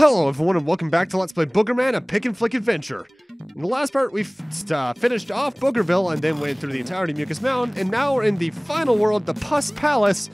Hello everyone and welcome back to Let's Play Boogerman, a pick and flick adventure. In the last part, we uh, finished off Boogerville and then went through the entirety of Mucous Mountain, and now we're in the final world, the Pus Palace,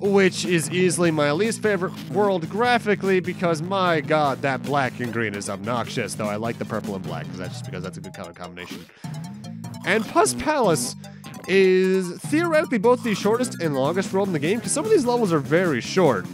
which is easily my least favorite world graphically because my god, that black and green is obnoxious, though I like the purple and black because that's just because that's a good color combination. And Pus Palace is theoretically both the shortest and longest world in the game because some of these levels are very short.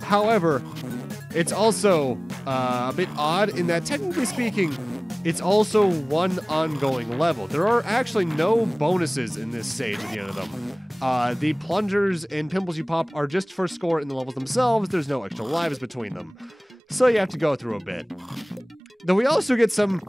However, it's also uh, a bit odd in that, technically speaking, it's also one ongoing level. There are actually no bonuses in this stage at the end of them. Uh, the plungers and pimples you pop are just for score in the levels themselves. There's no extra lives between them. So you have to go through a bit. Though we also get some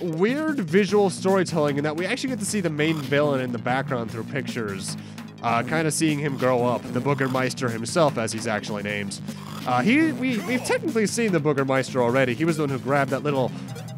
weird visual storytelling in that we actually get to see the main villain in the background through pictures. Uh, kind of seeing him grow up, the Boogermeister himself, as he's actually named. Uh, he, we, we've technically seen the Boogermeister already. He was the one who grabbed that little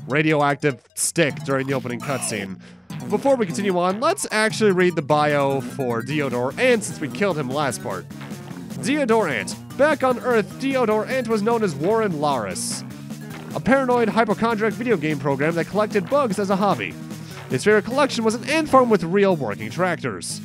radioactive stick during the opening cutscene. Before we continue on, let's actually read the bio for Deodor Ant since we killed him last part. Deodor Ant. Back on Earth, Deodor Ant was known as Warren Laris, a paranoid hypochondriac video game program that collected bugs as a hobby. His favorite collection was an ant farm with real working tractors.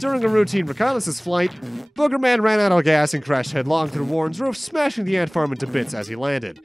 During a routine reconnaissance flight, Boogerman ran out of gas and crashed headlong through Warren's roof, smashing the ant farm into bits as he landed.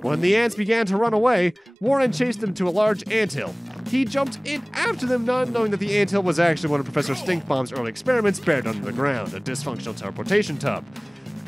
When the ants began to run away, Warren chased them to a large anthill. He jumped in after them, not knowing that the anthill was actually one of Professor Stinkbaum's early experiments buried under the ground, a dysfunctional teleportation tub.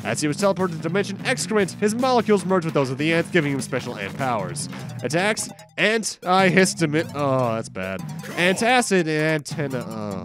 As he was teleported to Dimension X-Crement, his molecules merged with those of the ants, giving him special ant powers. Attacks, ant, I histamine. Oh, that's bad. Antacid, antenna. Oh,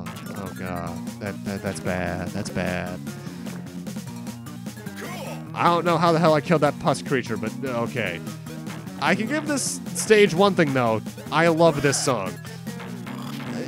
god, that, that that's bad. That's bad. I don't know how the hell I killed that pus creature, but okay. I can give this stage one thing though. I love this song.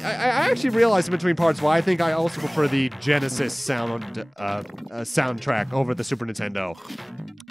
I, I actually realized in between parts why I think I also prefer the Genesis sound uh, uh, soundtrack over the Super Nintendo.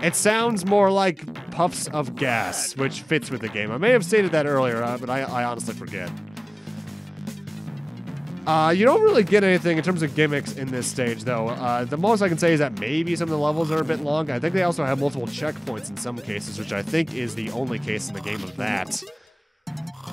It sounds more like puffs of gas, which fits with the game. I may have stated that earlier, uh, but I, I honestly forget. Uh, you don't really get anything in terms of gimmicks in this stage, though. Uh, the most I can say is that maybe some of the levels are a bit long. I think they also have multiple checkpoints in some cases, which I think is the only case in the game of that.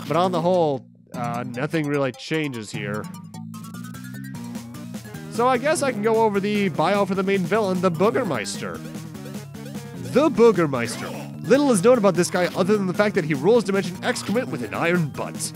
But on the whole, uh, nothing really changes here. So I guess I can go over the bio for the main villain, the Boogermeister. The Boogermeister. Little is known about this guy other than the fact that he rules Dimension X-Crement with an iron butt.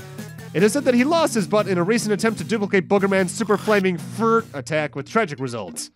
It is said that he lost his butt in a recent attempt to duplicate Boogerman's super flaming furt attack with tragic results.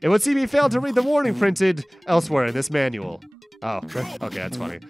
It would seem he failed to read the warning printed elsewhere in this manual. Oh, okay, that's funny.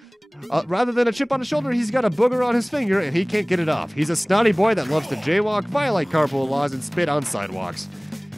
Uh, rather than a chip on his shoulder, he's got a booger on his finger and he can't get it off. He's a snotty boy that loves to jaywalk, violate carpool laws, and spit on sidewalks.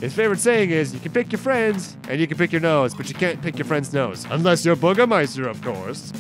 His favorite saying is, you can pick your friends and you can pick your nose, but you can't pick your friend's nose. Unless you're Boogermeister, of course.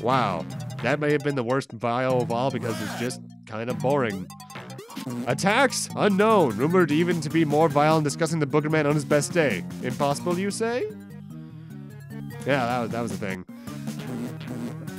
Wow, that may have been the worst bio of all because it's just kind of boring. Attacks? Unknown. Rumored even to be more vile and discussing the Boogerman on his best day. Impossible, you say? Yeah, that was, that was the thing.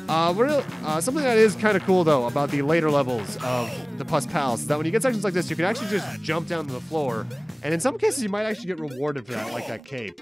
Uh, real, uh, something that is kind of cool though about the later levels of the Pus Palace is that when you get sections like this, you can actually just jump down to the floor, and in some cases you might actually get rewarded for that, like that cape.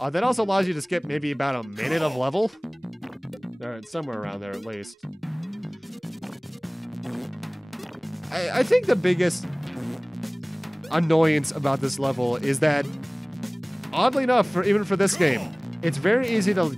Uh, that also allows you to skip maybe about a minute of level. Somewhere around there at least. I, I think the biggest annoyance about this level is that, oddly enough, for even for this game, it's very easy to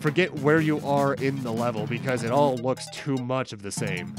forget where you are in the level because it all looks too much of the same.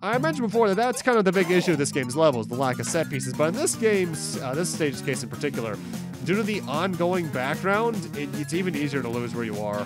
I mentioned before that that's kind of the big issue of this game's levels, the lack of set pieces, but in this game's, uh, this stage's case in particular, due to the ongoing background, it, it's even easier to lose where you are.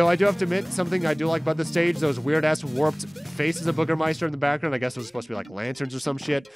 Though I do have to admit, something I do like about the stage, those weird-ass warped faces of Boogermeister in the background, I guess those supposed to be like lanterns or some shit.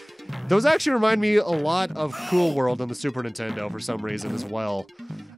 Those actually remind me a lot of Cool World on the Super Nintendo for some reason as well.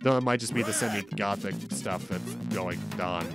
Though it might just be the semi-gothic stuff that's going on.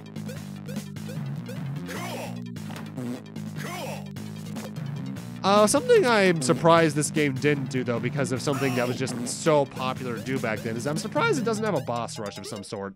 Uh, something I'm surprised this game didn't do, though, because of something that was just so popular to do back then, is I'm surprised it doesn't have a boss rush of some sort.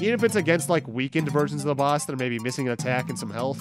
Even if it's against, like, weakened versions of the boss that are maybe missing an attack and some health.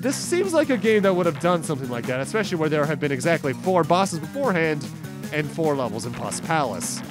This seems like a game that would have done something like that, especially where there have been exactly four bosses beforehand, and four levels in Pus Palace.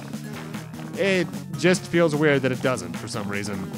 It just feels weird that it doesn't for some reason.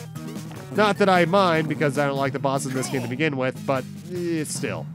Not that I mind because I don't like the bosses in this game to begin with, but it's still.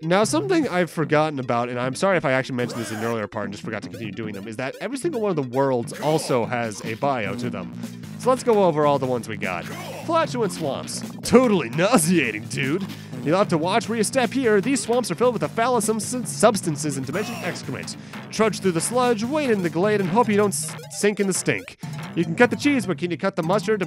Now, something I've forgotten about, and I'm sorry if I actually mentioned this in an earlier part and just forgot to continue doing them, is that every single one of the worlds also has a bio to them. So let's go over all the ones we got. Flatulent swamps. Totally nauseating, dude. You'll have to watch where you step here. These swamps are filled with the foulest substances and Dimension X-Crement. Trudge through the sludge, wait in the glade, and hope you don't sink in the stink. You can cut the cheese, but can you cut the mustard to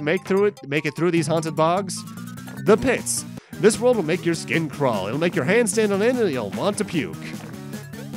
make through it, make it through these haunted bogs? The pits. This world will make your skin crawl. It'll make your hands stand on end and you'll want to puke.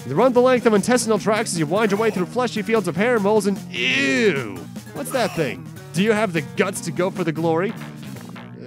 You run the length of intestinal tracts as you wind your way through fleshy fields of hair, moles, and ew! What's that thing? Do you have the guts to go for the glory?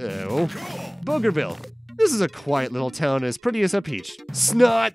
Oh. Boogerville. This is a quiet little town as pretty as a peach. Snot!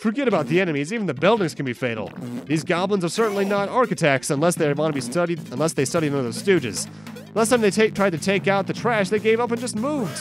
Forget about the enemies, even the buildings can be fatal. These goblins are certainly not architects unless they want to be studied unless they studied under the stooges. Last time they tried to take out the trash, they gave up and just moved.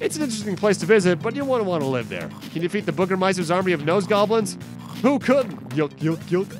It's an interesting place to visit, but you won't want to live there. Can you defeat the Boogermeister's army of nose goblins? Who couldn't? Yuck, yuck, yuck.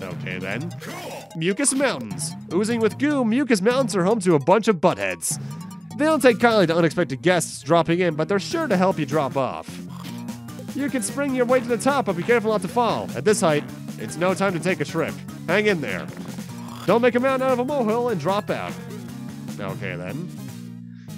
Okay then. Mucous Mountains. Oozing with goo, Mucous Mountains are home to a bunch of buttheads. They don't take kindly to unexpected guests dropping in, but they're sure to help you drop off. You can spring your way to the top, but be careful not to fall. At this height, it's no time to take a trip. Hang in there. Don't make a mountain out of a molehill and drop out. Okay then.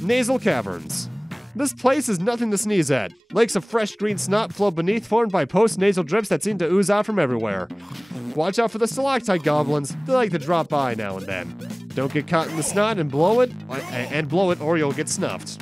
Nasal Caverns. This place is nothing to sneeze at. Lakes of fresh green snot flow beneath, formed by post-nasal drips that seem to ooze out from everywhere. Watch out for the stalactite goblins. They like to drop by now and then. Don't get caught in the snot and blow it, uh, and blow it, or you'll get snuffed.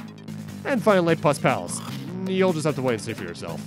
And finally, Pus Palace. You'll just have to wait and see for yourself.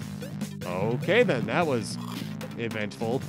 Okay, then that was eventful.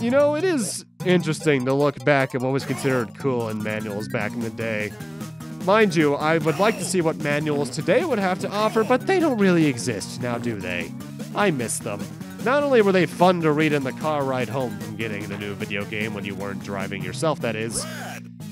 You know, it is interesting to look back at what was considered cool in manuals back in the day. Mind you, I would like to see what manuals today would have to offer, but they don't really exist now, do they? I miss them. Not only were they fun to read in the car ride home from getting the new video game when you weren't driving yourself, that is,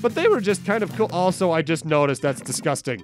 but they were just kind of cool. Also, I just noticed that's disgusting.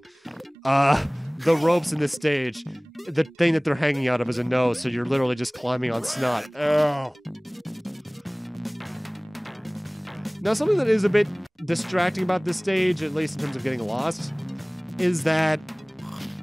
Uh, the ropes in this stage, the thing that they're hanging out of is a nose, so you're literally just climbing on snot. Oh. Now, something that is a bit distracting about this stage, at least in terms of getting lost, is that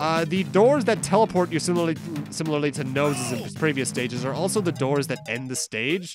uh, the doors that teleport you similarly similarly to noses in previous stages are also the doors that end the stage.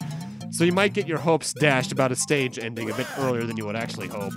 So you might get your hopes dashed about a stage ending a bit earlier than you would actually hope.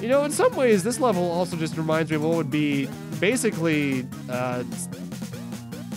You know, in some ways, this level also just reminds me of what would be basically uh,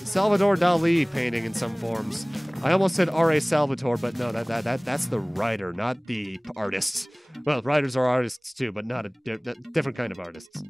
Salvador Dali painting in some forms. I almost said R.A. Salvatore, but no, that, that, that, that's the writer, not the artist. Well, writers are artists too, but not a di different kind of artists.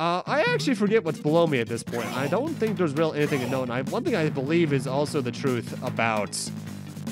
Uh, I actually forget what's below me at this point. I don't think there's real anything. And I, one thing I believe is also the truth about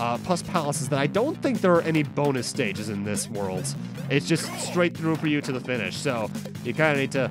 uh, Pus Palace is that I don't think there are any bonus stages in this world. It's just straight through for you to the finish. So you kind of need to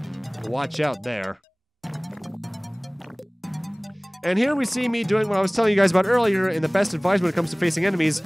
watch out there. And here we see me doing what I was telling you guys about earlier in the best advice when it comes to facing enemies.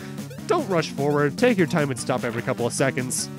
Don't rush forward, take your time and stop every couple of seconds.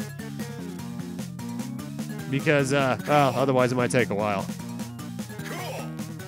Because, uh, well, otherwise it might take a while.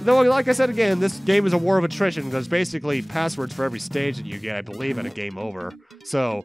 Though, like I said again, this game is a war of attrition. There's basically passwords for every stage that you get, I believe, at a game over. So,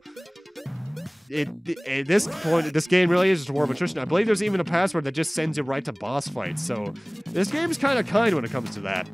it, at this point, this game really is just a war of attrition. I believe there's even a password that just sends you right to boss fights. So, this game is kind of kind when it comes to that.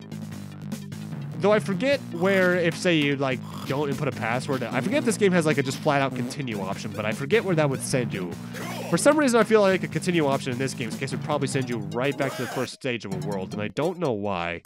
Though I forget where, if say you like don't input a password, I forget this game has like a just flat out continue option, but I forget where that would send you. For some reason, I feel like a continue option in this game's case would probably send you right back to the first stage of a world, and I don't know why.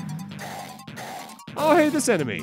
Oh, hey, this enemy.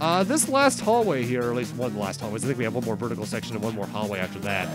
Uh, this last hallway here, or at least one last hallways, I think we have one more vertical section and one more hallway after that,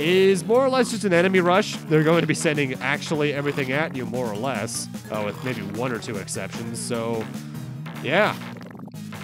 is more or less just an enemy rush. They're going to be sending actually everything at you, more or less, uh, with maybe one or two exceptions, so yeah.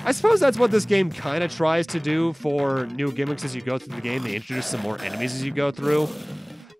I suppose that's what this game kind of tries to do for new gimmicks as you go through the game. They introduce some more enemies as you go through.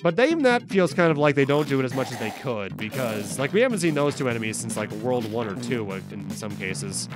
But even that feels kind of like they don't do it as much as they could because, like, we haven't seen those two enemies since, like, World 1 or 2 uh, in some cases.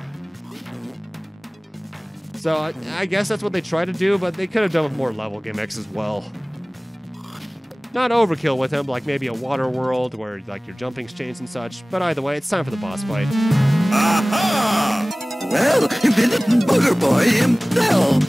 So I, I guess that's what they try to do, but they could have done with more level gimmicks as well. Not overkill with him, like maybe a water world where like your jumping's changed and such. But either way, it's time for the boss fight. Aha! Well, isn't Booger Boy himself,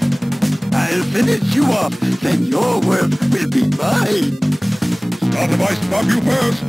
I'll finish you off, then your world will be mine. Stop if I stop you first.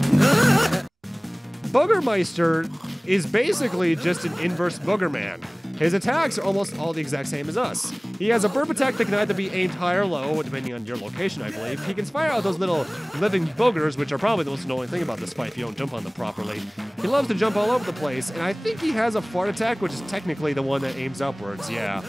Boogermeister is basically just an inverse Boogerman. His attacks are almost all the exact same as us. He has a burp attack that can either be aimed high or low, depending on your location, I believe. He can fire out those little living boogers, which are probably the most annoying thing about this fight if you don't jump on them properly. He loves to jump all over the place, and I think he has a fart attack, which is technically the one that aims upwards, yeah.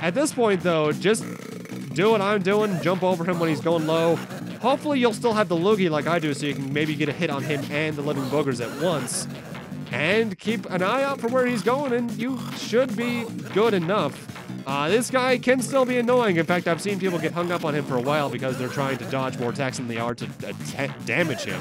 At this point, though, just do what I'm doing, jump over him when he's going low. Hopefully you'll still have the loogie like I do, so you can maybe get a hit on him and the living boogers at once and keep an eye out for where he's going, and you should be good enough. Uh, this guy can still be annoying. In fact, I've seen people get hung up on him for a while because they're trying to dodge more attacks than they are to uh, damage him.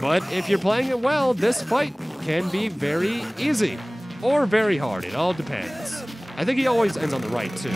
But if you're playing it well, this fight can be very easy or very hard. It all depends. I think he always ends on the right, too.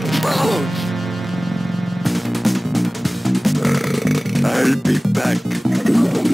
I'll be back.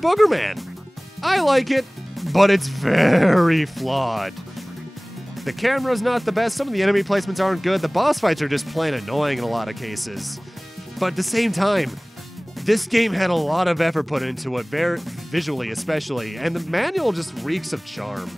Boogerman. I like it, but it's very flawed. The camera's not the best, some of the enemy placements aren't good, the boss fights are just plain annoying in a lot of cases. But at the same time, this game had a lot of effort put into it, very visually especially, and the manual just reeks of charm.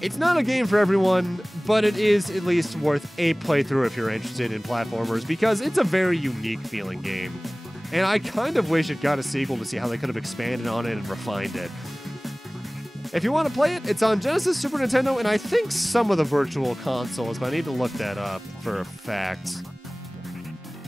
It's not a game for everyone, but it is at least worth a playthrough if you're interested in platformers because it's a very unique feeling game. And I kind of wish it got a sequel to see how they could have expanded on it and refined it. If you want to play it, it's on Genesis, Super Nintendo, and I think some of the virtual consoles, but I need to look that up for a fact.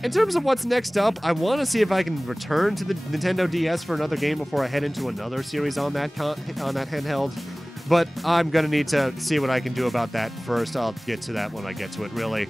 In terms of what's next up, I want to see if I can return to the Nintendo DS for another game before I head into another series on that on that handheld. But I'm to need to see what I can do about that first. I'll get to that when I get to it, really.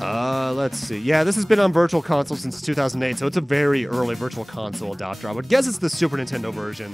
Uh, let's see. Yeah, this has been on Virtual Console since 2008, so it's a very early Virtual Console adopter. I would guess it's the Super Nintendo version.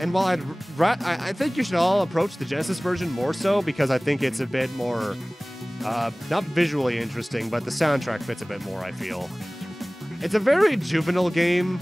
And while I'd, I think you should all approach the Genesis version more so because I think it's a bit more, uh, not visually interesting, but the soundtrack fits a bit more. I feel. It's a very juvenile game,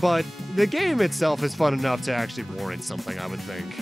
but the game itself is fun enough to actually warrant something, I would think.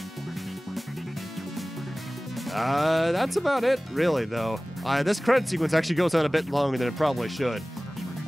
Uh, that's about it, really, though. Uh, this credit sequence actually goes on a bit longer than it probably should.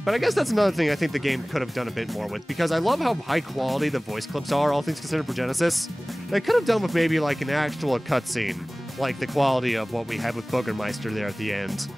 But I guess that's another thing I think the game could have done a bit more with, because I love how high quality the voice clips are, all things considered for Genesis. They could have done with maybe like an actual cutscene, like the quality of what we had with Boogermeister there at the end.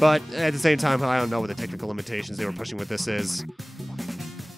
But at the same time, I don't know what the technical limitations they were pushing with this is.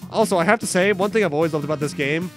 Also, I have to say, one thing I've always loved about this game,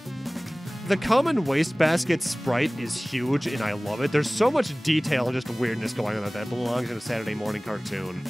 the common wastebasket sprite is huge, and I love it. There's so much detail and just weirdness going on that belongs in a Saturday morning cartoon.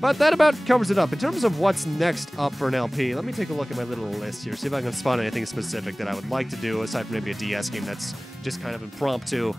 But that about covers it up. In terms of what's next up for an LP, let me take a look at my little list here, see if I can spot anything specific that I would like to do, aside from maybe a DS game that's just kind of impromptu.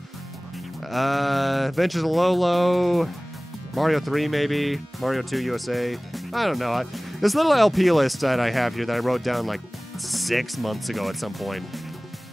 Uh, Adventures of Lolo, Mario 3 maybe, Mario 2 USA. I don't know. I, this little LP list that I have here that I wrote down like six months ago at some point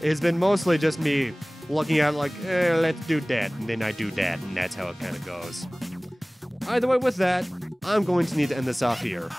has been mostly just me looking at like, eh, let's do that, and then I do that, and that's how it kind of goes. Either way, with that, I'm going to need to end this off here.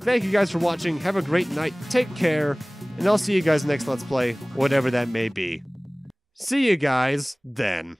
Thank you guys for watching. Have a great night. Take care, and I'll see you guys next Let's Play, whatever that may be. See you guys then.